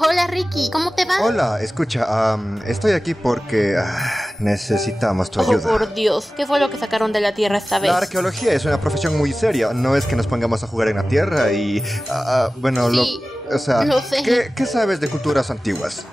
Hola Ricky, ¿cómo te va? Hola, escucha, estoy aquí porque ah, necesitamos tu Oh, ayuda. por Dios, ¿qué fue lo que sacaron de la Tierra esta vez? La arqueología es una profesión muy seria. No es que nos pongamos a jugar en la tierra y. ah, ah, bueno, Sí, lo. O sea, lo sé. ¿qué, qué sabes de culturas antiguas?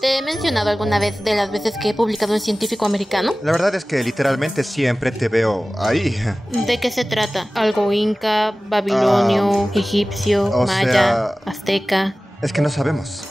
¿Te he mencionado alguna vez de las veces que he publicado en Científico Americano? La verdad es que literalmente siempre te veo ahí. ¿De qué se trata? ¿Algo inca, babilonio, egipcio, o maya, sea- azteca? Es que no sabemos.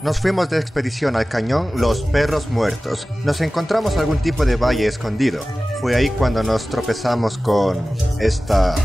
Nos fuimos de expedición al cañón Los Perros Muertos. Nos encontramos algún tipo de valle escondido. Fue ahí cuando nos tropezamos con esta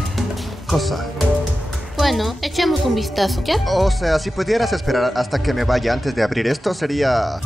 cosa. Bueno, echemos un vistazo, ¿ya? O sea, si pudieras esperar hasta que me vaya antes de abrir esto sería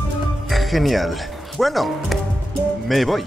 genial. Bueno, me voy.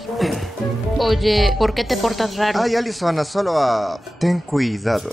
Oye, ¿por qué te portas raro? Ay, Alison, solo a... Ten cuidado.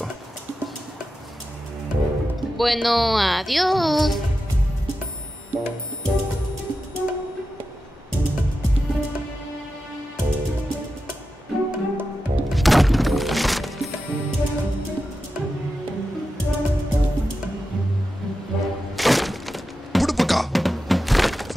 Bueno, adiós.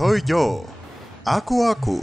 Soy yo, Aku Aku.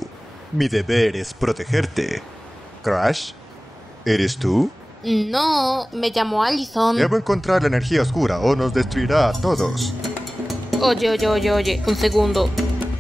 Mi deber es protegerte. Crash, ¿eres tú? No, me llamo Allison. Debo encontrar la energía oscura o nos destruirá a todos. Oye, oye, oye, oye, un segundo.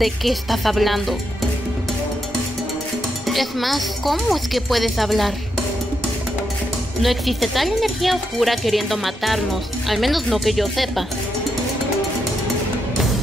¿De qué estás hablando? Es más, ¿cómo es que puedes hablar? No existe tal energía oscura queriendo matarnos, al menos no que yo sepa.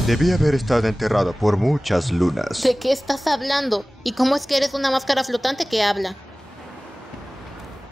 Debí haber estado enterrado por muchas lunas. ¿De qué estás hablando? ¿Y cómo es que eres una máscara flotante que habla?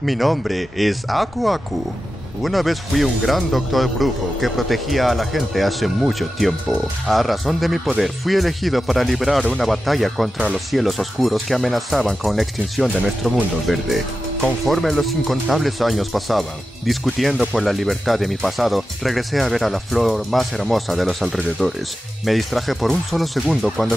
Mi nombre es Aku Aku. Una vez fui un gran doctor brujo que protegía a la gente hace mucho tiempo. A razón de mi poder, fui elegido para librar una batalla contra los cielos oscuros que amenazaban con la extinción de nuestro mundo verde. Conforme los incontables años pasaban, discutiendo por la libertad de mi pasado, regresé a ver a la flor más hermosa de los alrededores. Me distraje por un solo segundo cuando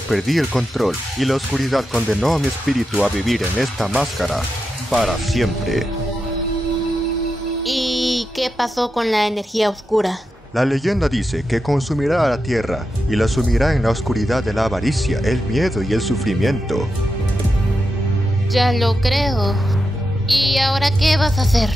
perdí el control y la oscuridad condenó a mi espíritu a vivir en esta máscara para siempre. ¿Y qué pasó con la energía oscura? La leyenda dice que consumirá a la tierra y la sumirá en la oscuridad de la avaricia, el miedo y el sufrimiento. Ya lo creo. ¿Y ahora qué vas a hacer?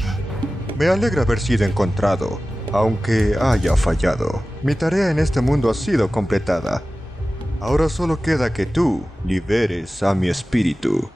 Me alegra haber sido encontrado, aunque haya fallado. Mi tarea en este mundo ha sido completada. Ahora solo queda que tú liberes a mi espíritu.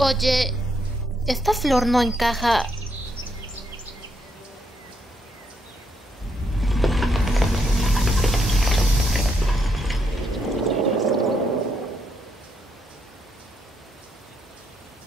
Oye, esta flor no encaja.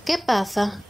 ¿Qué pasa?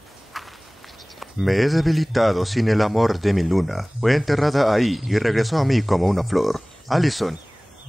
Me he debilitado sin el amor de mi luna. Fue enterrada ahí y regresó a mí como una flor. Allison,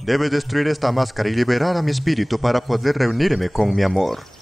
debes destruir esta máscara y liberar a mi espíritu para poder reunirme con mi amor.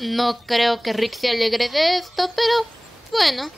No creo que Rick se alegre de esto, pero bueno.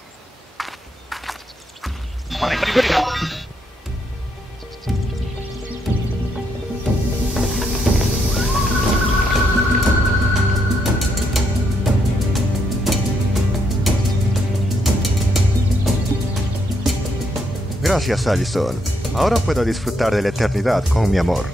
Gracias, Allison. Ahora puedo disfrutar de la eternidad con mi amor.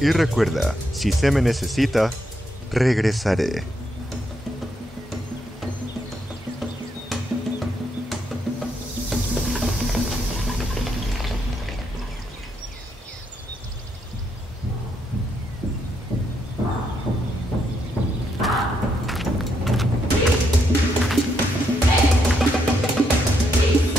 Y recuerda, si se me necesita, regresaré.